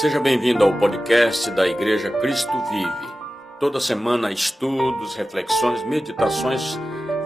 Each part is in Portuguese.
Seja bem-vindo ao podcast da Igreja Cristo Vive. Toda semana, estudos, reflexões, meditações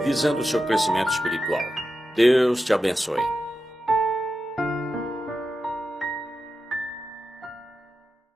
visando o seu crescimento espiritual. Deus te abençoe.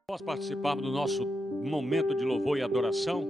Após participarmos do nosso momento de louvor e adoração,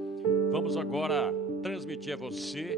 vamos agora transmitir a você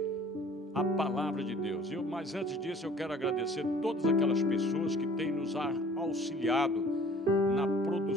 a palavra de Deus. Eu, mas antes disso, eu quero agradecer todas aquelas pessoas que têm nos auxiliado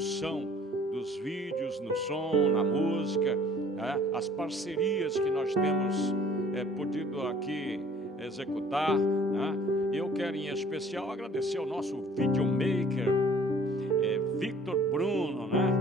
produção dos vídeos, no som, na música, é, as parcerias que nós temos é, podido aqui executar. Né? Eu quero em especial agradecer ao nosso videomaker, é, Victor Bruno, né?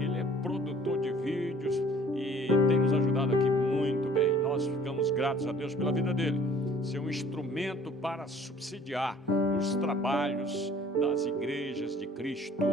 Ele é produtor de vídeos e tem nos ajudado aqui muito bem. Nós ficamos gratos a Deus pela vida dele. Ser um instrumento para subsidiar os trabalhos das igrejas de Cristo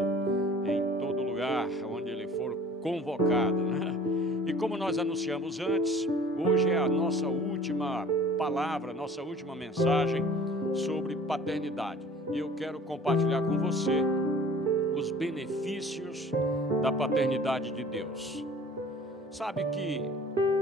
lugar onde ele for convocado. Né? E como nós anunciamos antes, hoje é a nossa última palavra, nossa última mensagem sobre paternidade. E eu quero compartilhar com você os benefícios da paternidade de Deus. Sabe que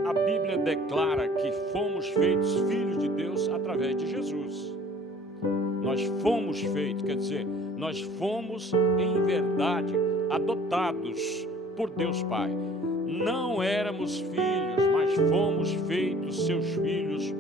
a Bíblia declara que fomos feitos filhos de Deus através de Jesus. Nós fomos feitos, quer dizer, nós fomos em verdade adotados por Deus Pai. Não éramos filhos, mas fomos feitos seus filhos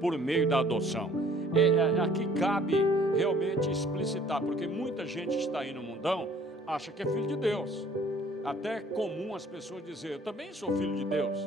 por meio da adoção. É, é, aqui cabe realmente explicitar, porque muita gente está aí no mundão, acha que é filho de Deus. Até é comum as pessoas dizer, eu também sou filho de Deus.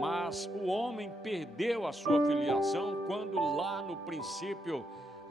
Mas o homem perdeu a sua filiação quando lá no princípio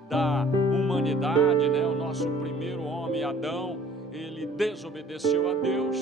da humanidade, né, o nosso primeiro homem, Adão, ele desobedeceu a Deus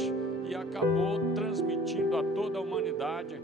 e acabou transmitindo a toda a humanidade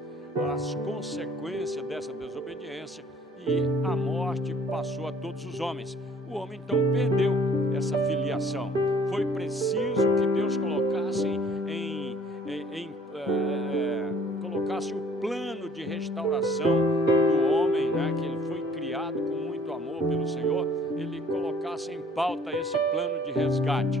as consequências dessa desobediência e a morte passou a todos os homens. O homem então perdeu essa filiação. Foi preciso que Deus colocasse em, em, em é, colocasse o plano de restauração do homem, né, que ele foi criado com muito amor pelo Senhor, ele colocasse em pauta esse plano de resgate.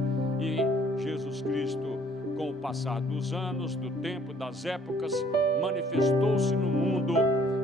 E Jesus Cristo com o passar dos anos, do tempo, das épocas, manifestou-se no mundo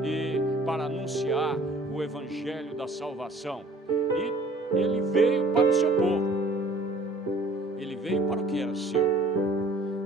e para anunciar o evangelho da salvação. E ele veio para o seu povo. Ele veio para o que era seu.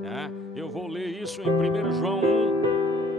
É, eu vou ler isso em 1 João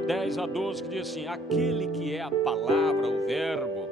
1, 10 a 12, que diz assim: Aquele que é a palavra, o Verbo,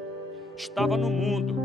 estava no mundo.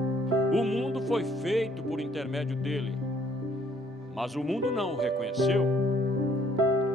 O mundo foi feito por intermédio dele mas o mundo não o reconheceu.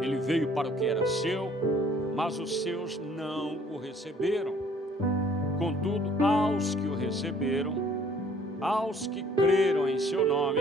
Ele veio para o que era seu, mas os seus não o receberam. Contudo, aos que o receberam, aos que creram em seu nome,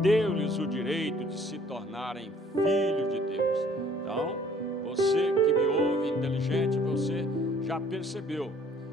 deu-lhes o direito de se tornarem filhos de Deus. Então, você que me ouve, inteligente, você já percebeu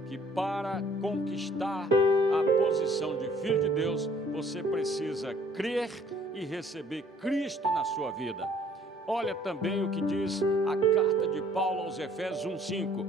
que para conquistar a posição de filho de Deus, você precisa crer e receber Cristo na sua vida. Olha também o que diz a carta de Paulo aos Efésios 1:5.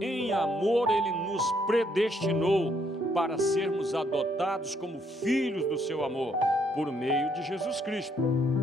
Em amor ele nos predestinou para sermos adotados como filhos do seu amor, por meio de Jesus Cristo,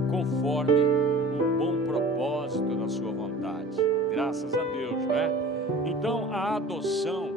conforme o bom propósito da sua vontade. Graças a Deus, né? Então, a adoção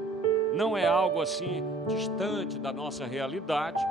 não é algo assim distante da nossa realidade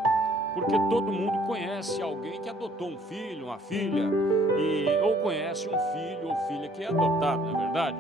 porque todo mundo conhece alguém que adotou um filho, uma filha, e, ou conhece um filho ou filha que é adotado, não é verdade?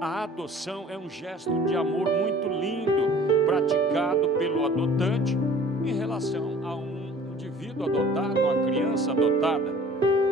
A adoção é um gesto de amor muito lindo, praticado pelo adotante em relação a um indivíduo adotado, uma criança adotada,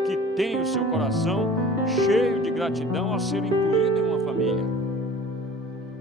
que tem o seu coração cheio de gratidão a ser incluído em uma família.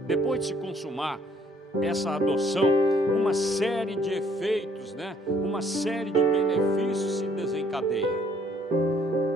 Depois de se consumar essa adoção, uma série de efeitos, né? uma série de benefícios se desencadeia.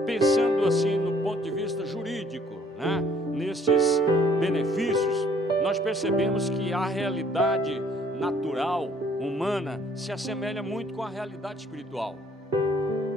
Pensando assim no ponto de vista jurídico, né? nesses benefícios, nós percebemos que a realidade natural, humana, se assemelha muito com a realidade espiritual.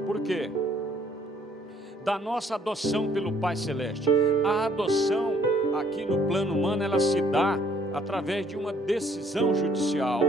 Por quê? Da nossa adoção pelo Pai Celeste. A adoção aqui no plano humano, ela se dá através de uma decisão judicial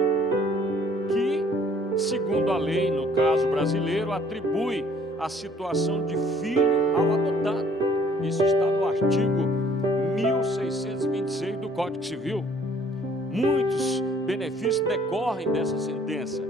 que, segundo a lei, no caso brasileiro, atribui a situação de filho ao adotado. Isso está no artigo 1626 do Código Civil. Muitos benefícios decorrem dessa sentença,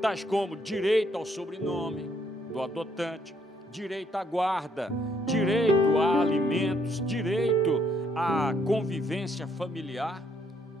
tais como direito ao sobrenome do adotante, direito à guarda, direito a alimentos, direito à convivência familiar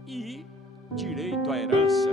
e direito à herança.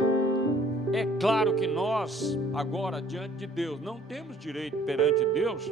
É claro que nós, agora, diante de Deus, não temos direito perante Deus.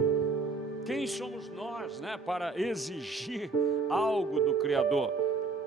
Quem somos nós, né, para exigir algo do Criador?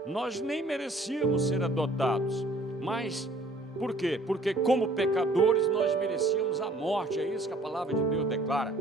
Nós nem merecíamos ser adotados, mas por quê? Porque como pecadores nós merecíamos a morte, é isso que a palavra de Deus declara,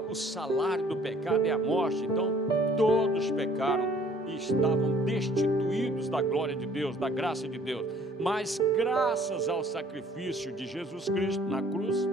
o salário do pecado é a morte. Então, todos pecaram e estavam destituídos da glória de Deus, da graça de Deus. Mas graças ao sacrifício de Jesus Cristo na cruz,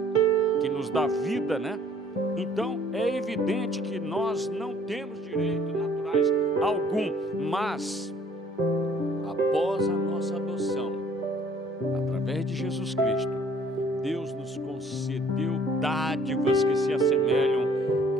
que nos dá vida, né? Então é evidente que nós não temos direitos naturais algum, mas após a nossa adoção, através de Jesus Cristo, Deus nos concedeu dádivas que se assemelham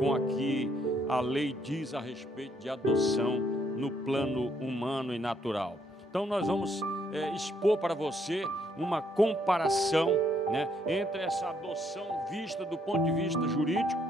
com aqui a lei diz a respeito de adoção no plano humano e natural. Então nós vamos é, expor para você uma comparação né, entre essa adoção vista do ponto de vista jurídico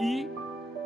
e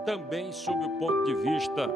também sob o ponto de vista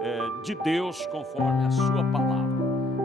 é, de Deus, conforme a sua palavra.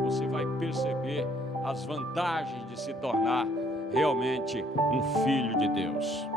Você vai perceber as vantagens de se tornar realmente um filho de Deus.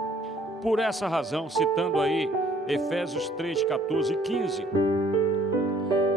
Por essa razão, citando aí Efésios 3, 14 e 15.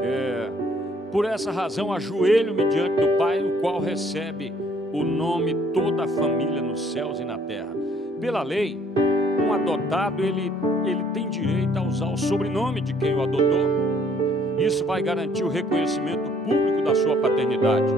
É, por essa razão, ajoelho-me diante do Pai, o qual recebe o nome toda a família nos céus e na terra. Pela lei, um adotado ele, ele tem direito a usar o sobrenome de quem o adotou. Isso vai garantir o reconhecimento público da sua paternidade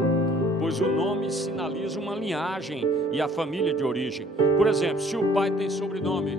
pois o nome sinaliza uma linhagem e a família de origem. Por exemplo, se o pai tem sobrenome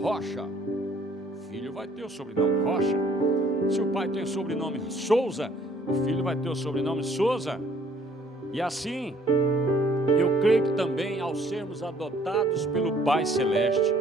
Rocha, vai ter o sobrenome Rocha. Se o pai tem o sobrenome Souza, o filho vai ter o sobrenome Souza. E assim, eu creio que também ao sermos adotados pelo Pai Celeste,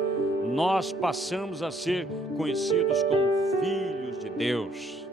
nós passamos a ser conhecidos como filhos de Deus.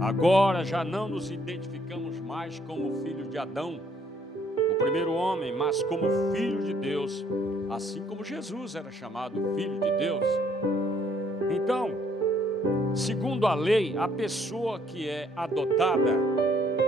Agora já não nos identificamos mais como filhos de Adão, o primeiro homem, mas como filho de Deus, assim como Jesus era chamado filho de Deus. Então, segundo a lei, a pessoa que é adotada,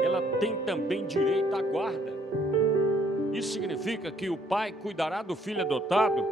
ela tem também direito à guarda. Isso significa que o pai cuidará do filho adotado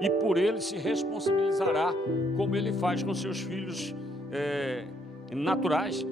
e por ele se responsabilizará, como ele faz com seus filhos é, naturais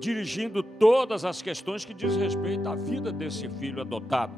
dirigindo todas as questões que diz respeito à vida desse filho adotado.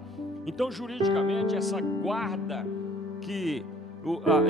Então, juridicamente, essa guarda que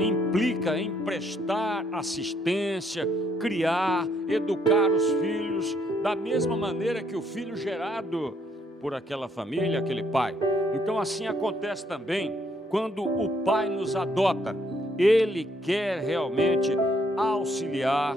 implica em prestar assistência, criar, educar os filhos da mesma maneira que o filho gerado por aquela família, aquele pai. Então, assim acontece também quando o pai nos adota. Ele quer realmente auxiliar,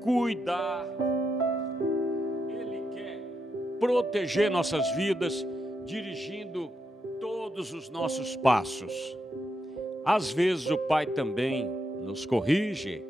cuidar, proteger nossas vidas, dirigindo todos os nossos passos. Às vezes o Pai também nos corrige.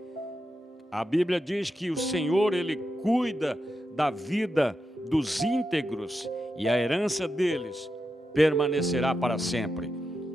A Bíblia diz que o Senhor ele cuida da vida dos íntegros e a herança deles permanecerá para sempre.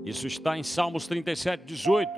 Isso está em Salmos 37, 18.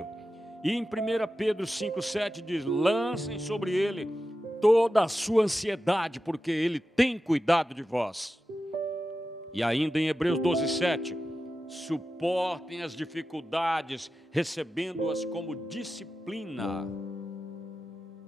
E em 1 Pedro 5, 7 diz: lancem sobre ele toda a sua ansiedade, porque Ele tem cuidado de vós. E ainda em Hebreus 12, 7, suportem as dificuldades, recebendo-as como disciplina,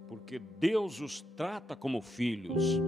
porque Deus os trata como filhos.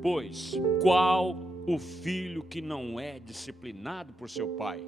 Pois qual o filho que não é disciplinado por seu pai?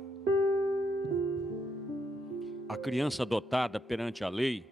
A criança adotada perante a lei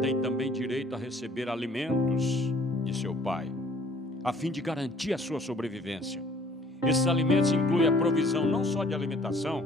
tem também direito a receber alimentos de seu pai, a fim de garantir a sua sobrevivência. Esses alimentos incluem a provisão não só de alimentação,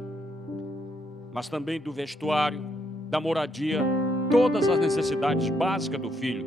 mas também do vestuário, da moradia, todas as necessidades básicas do filho.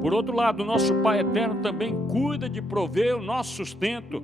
Por outro lado, nosso Pai eterno também cuida de prover o nosso sustento,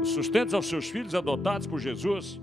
os sustentos aos seus filhos adotados por Jesus.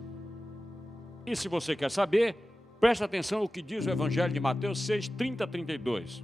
E se você quer saber, Presta atenção no que diz o Evangelho de Mateus 6, 30 a 32.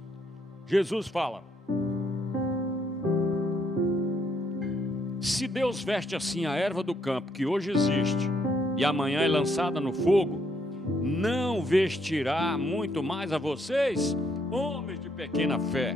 Jesus fala: Se Deus veste assim a erva do campo que hoje existe e amanhã é lançada no fogo, não vestirá muito mais a vocês, homens de pequena fé.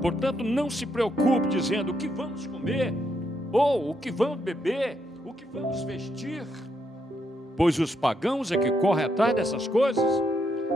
Portanto, não se preocupe dizendo o que vamos comer, ou o que vamos beber, o que vamos vestir, pois os pagãos é que correm atrás dessas coisas,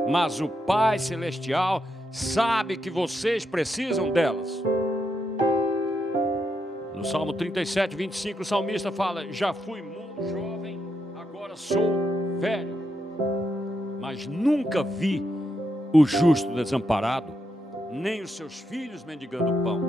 mas o Pai Celestial sabe que vocês precisam delas. No Salmo 37, 25, o salmista fala: Já fui muito jovem, agora sou velho, mas nunca vi o justo desamparado nem os seus filhos mendigando pão.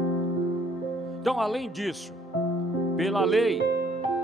Então, além disso, pela lei,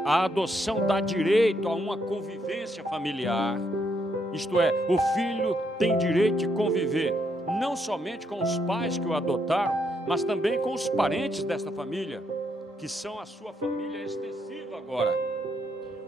a adoção dá direito a uma convivência familiar, isto é, o filho tem direito de conviver não somente com os pais que o adotaram, mas também com os parentes desta família, que são a sua família extensiva agora.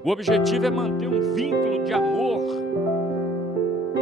O objetivo é manter um vínculo de amor,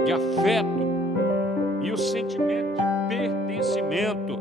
de afeto e o sentimento de pertencimento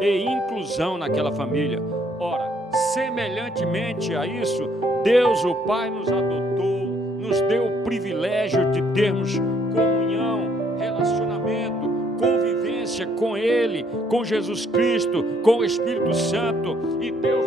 e inclusão naquela família. Ora, semelhantemente a isso, Deus, o Pai, nos adotou, nos deu o privilégio de termos comunhão, relacionamento, convivência com Ele, com Jesus Cristo, com o Espírito Santo, e Deus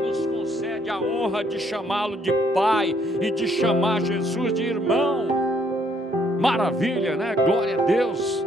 honra de chamá-lo de Pai e de chamar Jesus de irmão. Maravilha, né? Glória a Deus.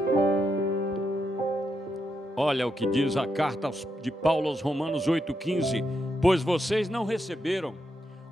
Olha o que diz a carta de Paulo aos Romanos 8,15: Pois vocês não receberam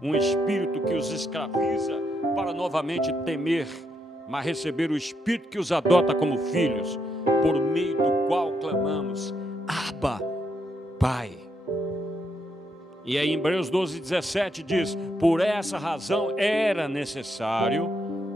um espírito que os escraviza para novamente temer, mas receberam o espírito que os adota como filhos, por meio do qual clamamos: Abba, Pai. E aí em Hebreus 12, 17 diz: Por essa razão era necessário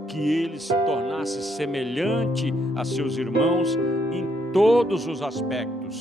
que ele se tornasse semelhante a seus irmãos em todos os aspectos,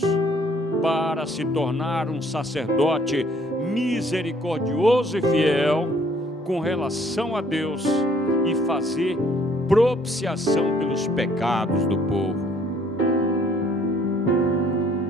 para se tornar um sacerdote misericordioso e fiel com relação a Deus e fazer propiciação pelos pecados do povo.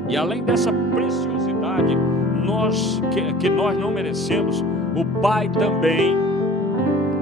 E além dessa preciosidade, nós que, que nós não merecemos, o Pai também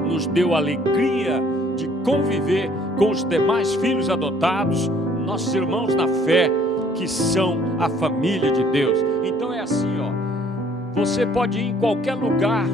nos deu alegria de conviver com os demais filhos adotados nossos irmãos na fé, que são a família de Deus. Então é assim, ó. Você pode ir em qualquer lugar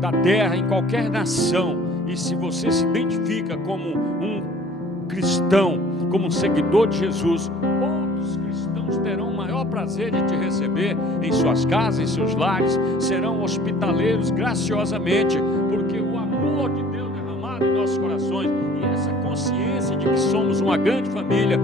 da terra, em qualquer nação, e se você se identifica como um cristão, como um seguidor de Jesus, outros cristãos terão o maior prazer de te receber em suas casas, em seus lares, serão hospitaleiros graciosamente, porque o amor de Deus derramado em nossos corações e essa consciência de que somos uma grande família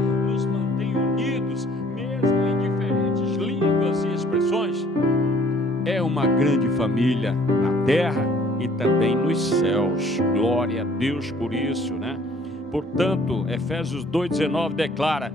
é uma grande família na terra e também nos céus. Glória a Deus por isso, né? Portanto, Efésios 2,19 declara: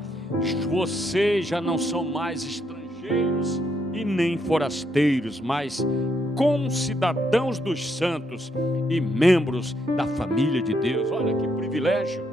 vocês já não são mais estrangeiros e nem forasteiros, mas concidadãos dos santos e membros da família de Deus. Olha que privilégio,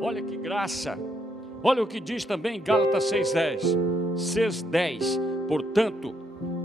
olha que graça. Olha o que diz também Gálatas 6,10. 6,10. Portanto,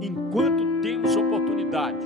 enquanto temos oportunidade,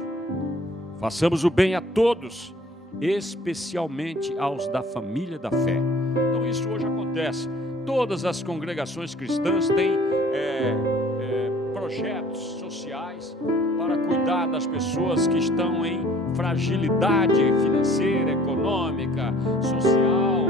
façamos o bem a todos, especialmente aos da família da fé. Então, isso hoje acontece. Todas as congregações cristãs têm é, é, projetos sociais para cuidar das pessoas que estão em fragilidade financeira, econômica, social,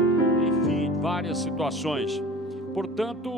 enfim, várias situações. Portanto,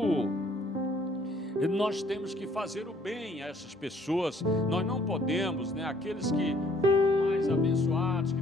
nós temos que fazer o bem a essas pessoas. Nós não podemos, né, aqueles que foram mais abençoados, que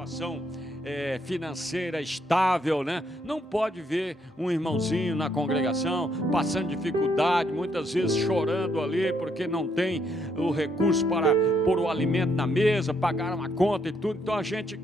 situação é, financeira estável, né? Não pode ver um irmãozinho na congregação passando dificuldade, muitas vezes chorando ali porque não tem o recurso para pôr o alimento na mesa, pagar uma conta e tudo. Então a gente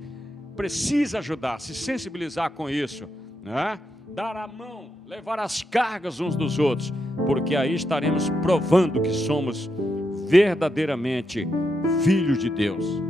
precisa ajudar, se sensibilizar com isso, né? Dar a mão, levar as cargas uns dos outros porque aí estaremos provando que somos verdadeiramente filhos de Deus.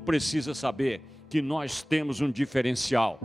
Precisa saber que nós temos um diferencial,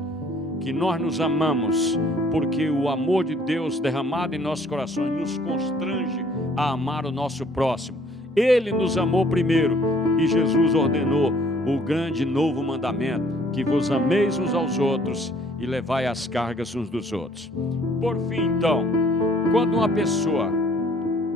que nós nos amamos, porque o amor de Deus derramado em nossos corações nos constrange a amar o nosso próximo. Ele nos amou primeiro e Jesus ordenou o grande novo mandamento: que vos ameis uns aos outros e levai as cargas uns dos outros. Por fim, então, quando uma pessoa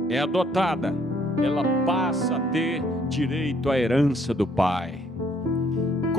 é adotada, ela passa a ter direito à herança do pai.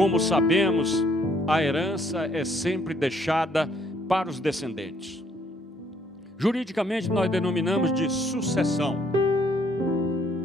Como sabemos, a herança é sempre deixada para os descendentes. Juridicamente, nós denominamos de sucessão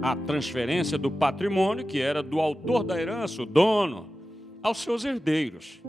a transferência do patrimônio, que era do autor da herança, o dono, aos seus herdeiros.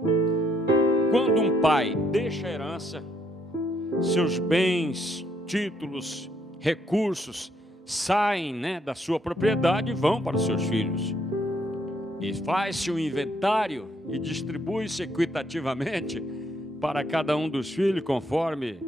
Quando um pai deixa a herança, seus bens, títulos, recursos saem né, da sua propriedade e vão para os seus filhos. E faz-se um inventário e distribui-se equitativamente para cada um dos filhos, conforme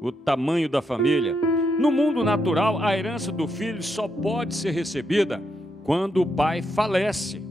o tamanho da família. No mundo natural, a herança do filho só pode ser recebida quando o pai falece.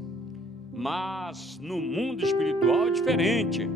Mas no mundo espiritual é diferente.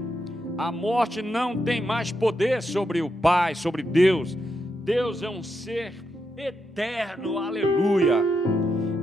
A morte não tem mais poder sobre o pai, sobre Deus. Deus é um ser eterno, aleluia.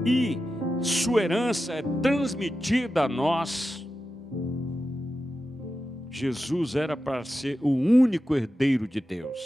E sua herança é transmitida a nós. Jesus era para ser o único herdeiro de Deus.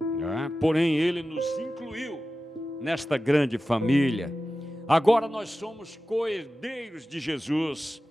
Né? Porém, ele nos incluiu nesta grande família. Agora nós somos co-herdeiros de Jesus.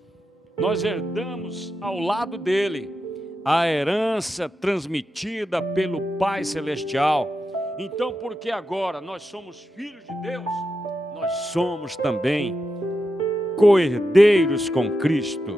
Nós herdamos ao lado dele a herança transmitida pelo Pai Celestial então, porque agora nós somos filhos de Deus, nós somos também co-herdeiros com Cristo.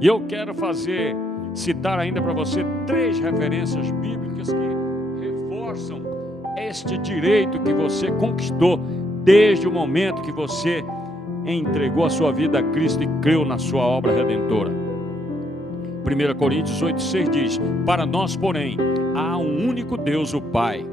E eu quero fazer, citar ainda para você três referências bíblicas que reforçam este direito que você conquistou desde o momento que você entregou a sua vida a Cristo e creu na sua obra redentora. 1 Coríntios 8,6 diz: Para nós, porém, há um único Deus, o Pai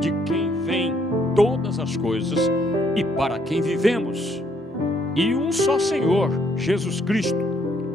de quem vêm todas as coisas e para quem vivemos, e um só Senhor, Jesus Cristo,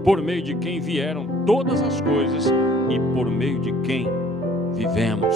por meio de quem vieram todas as coisas e por meio de quem vivemos.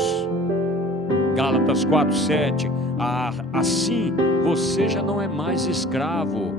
Gálatas 4:7 ah, Assim você já não é mais escravo,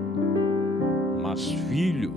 mas filho,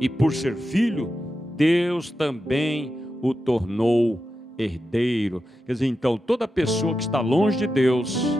e por ser filho, Deus também o tornou herdeiro. Quer dizer, então, toda pessoa que está longe de Deus,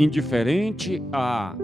indiferente à,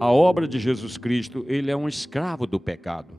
à obra de Jesus Cristo, ele é um escravo do pecado.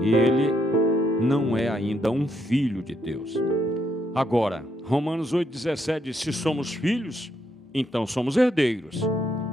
E ele não é ainda um filho de Deus. Agora, Romanos 8,17 diz: se somos filhos, então somos herdeiros,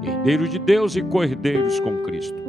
herdeiros de Deus e co-herdeiros com Cristo.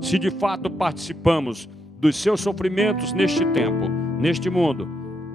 Se de fato participamos dos seus sofrimentos neste tempo, neste mundo,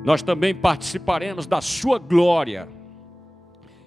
nós também participaremos da sua glória.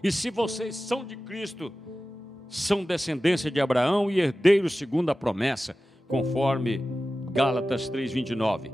E se vocês são de Cristo, são descendência de Abraão e herdeiros segundo a promessa, conforme Gálatas 3:29.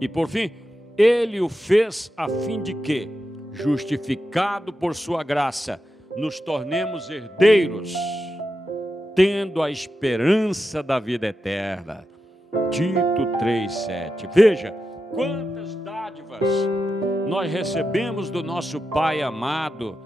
E por fim, ele o fez a fim de que, justificado por sua graça, nos tornemos herdeiros, tendo a esperança da vida eterna. Tito 3:7. Veja, quantas dádivas nós recebemos do nosso Pai amado,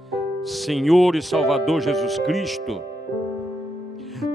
Senhor e Salvador Jesus Cristo.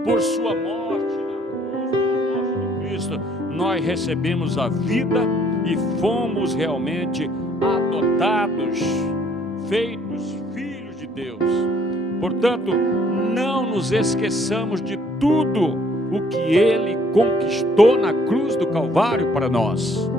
Por Sua morte na cruz, pela morte de Cristo, nós recebemos a vida e fomos realmente adotados, feitos filhos de Deus. Portanto, não nos esqueçamos de tudo o que Ele conquistou na cruz do Calvário para nós.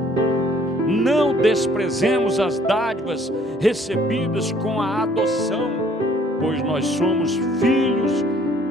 Não desprezemos as dádivas recebidas com a adoção, pois nós somos filhos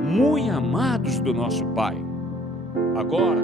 muito amados do nosso Pai. Agora,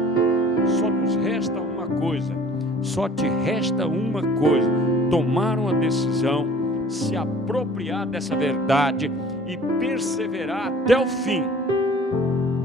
só nos resta uma coisa, só te resta uma coisa: tomar uma decisão, se apropriar dessa verdade e perseverar até o fim,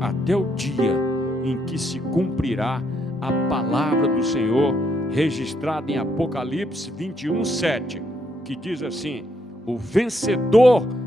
até o dia em que se cumprirá a palavra do Senhor registrada em Apocalipse 21, 7, que diz assim: O vencedor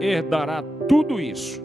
herdará tudo isso.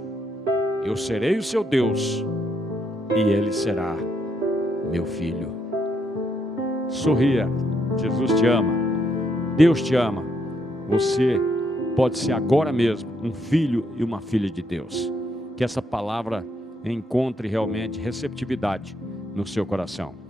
Eu serei o seu Deus, e ele será meu filho. Sorria, Jesus te ama, Deus te ama. Você pode ser agora mesmo um filho e uma filha de Deus. Que essa palavra encontre realmente receptividade no seu coração.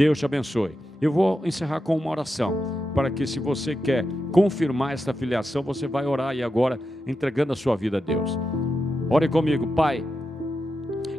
Deus te abençoe. Eu vou encerrar com uma oração, para que se você quer confirmar esta filiação, você vai orar e agora entregando a sua vida a Deus. Ore comigo, Pai.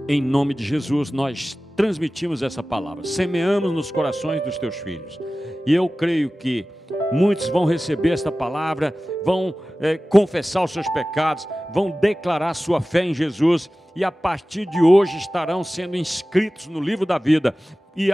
Em nome de Jesus, nós transmitimos essa palavra, semeamos nos corações dos teus filhos. E eu creio que muitos vão receber esta palavra, vão é, confessar os seus pecados, vão declarar sua fé em Jesus e a partir de hoje estarão sendo inscritos no livro da vida e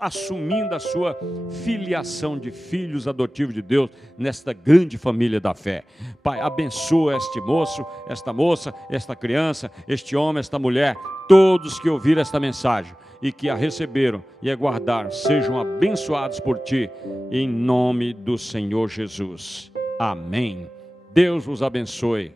assumindo a sua filiação de filhos adotivos de Deus nesta grande família da fé. Pai, abençoa este moço, esta moça, esta criança, este homem, esta mulher, todos que ouviram esta mensagem e que a receberam e aguardaram, sejam abençoados por ti, em nome do Senhor Jesus. Amém. Deus os abençoe,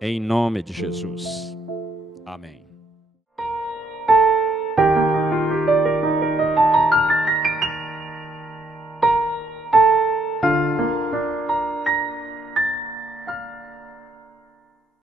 em nome de Jesus. Amém.